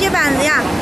接板子呀。